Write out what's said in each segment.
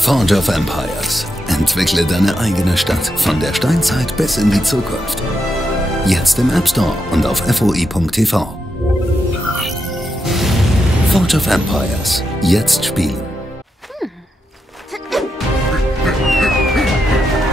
Forge of Empires. Entwickle deine eigene Stadt von der Steinzeit bis in die Zukunft. Jetzt im App Store und auf foi.tv. Forge of Empires. Jetzt spielen.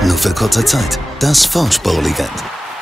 Nur für kurze Zeit. Das Forge Bowl Event.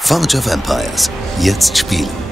Forge of Empires. Jetzt spielen.